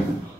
morning.